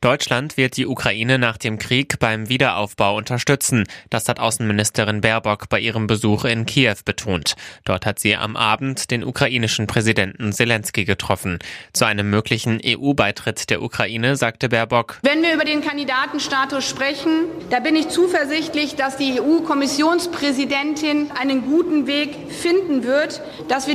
Deutschland wird die Ukraine nach dem Krieg beim Wiederaufbau unterstützen. Das hat Außenministerin Baerbock bei ihrem Besuch in Kiew betont. Dort hat sie am Abend den ukrainischen Präsidenten Zelensky getroffen. Zu einem möglichen EU-Beitritt der Ukraine sagte Baerbock, Wenn wir über den Kandidatenstatus sprechen, da bin ich zuversichtlich, dass die EU-Kommissionspräsidentin einen guten Weg finden wird, dass wir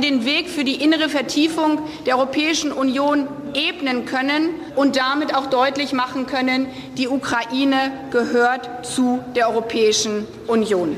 den Weg für die innere Vertiefung der Europäischen Union ebnen können und damit auch deutlich machen können, die Ukraine gehört zu der Europäischen Union.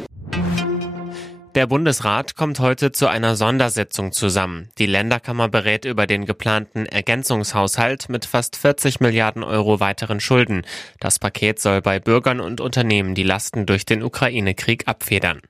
Der Bundesrat kommt heute zu einer Sondersitzung zusammen. Die Länderkammer berät über den geplanten Ergänzungshaushalt mit fast 40 Milliarden Euro weiteren Schulden. Das Paket soll bei Bürgern und Unternehmen die Lasten durch den Ukraine-Krieg abfedern.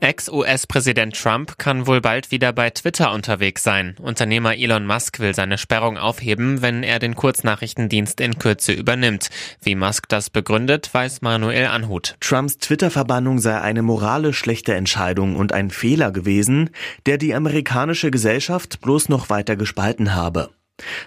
Ex-US-Präsident Trump kann wohl bald wieder bei Twitter unterwegs sein. Unternehmer Elon Musk will seine Sperrung aufheben, wenn er den Kurznachrichtendienst in Kürze übernimmt. Wie Musk das begründet, weiß Manuel Anhut. Trumps Twitter-Verbannung sei eine moralisch schlechte Entscheidung und ein Fehler gewesen, der die amerikanische Gesellschaft bloß noch weiter gespalten habe.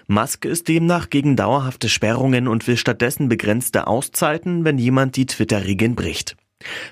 Musk ist demnach gegen dauerhafte Sperrungen und will stattdessen begrenzte Auszeiten, wenn jemand die Twitter-Regeln bricht.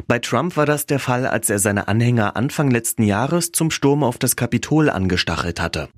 Bei Trump war das der Fall, als er seine Anhänger Anfang letzten Jahres zum Sturm auf das Kapitol angestachelt hatte.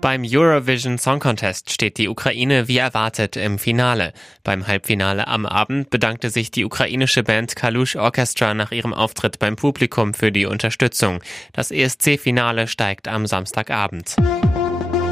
Beim Eurovision Song Contest steht die Ukraine wie erwartet im Finale. Beim Halbfinale am Abend bedankte sich die ukrainische Band Kalush Orchestra nach ihrem Auftritt beim Publikum für die Unterstützung. Das ESC-Finale steigt am Samstagabend.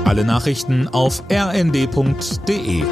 Alle Nachrichten auf rnd.de